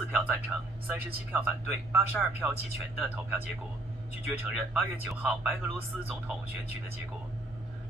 四票赞成三十七票反对八十二票弃权的投票结果拒绝承认八月九号白俄罗斯总统选举的结果。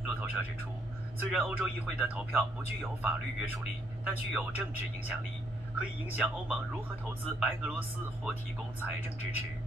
路透社指出虽然欧洲议会的投票不具有法律约束力但具有政治影响力可以影响欧盟如何投资白俄罗斯或提供财政支持。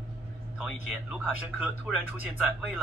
同一天卢卡申科突然出现在为了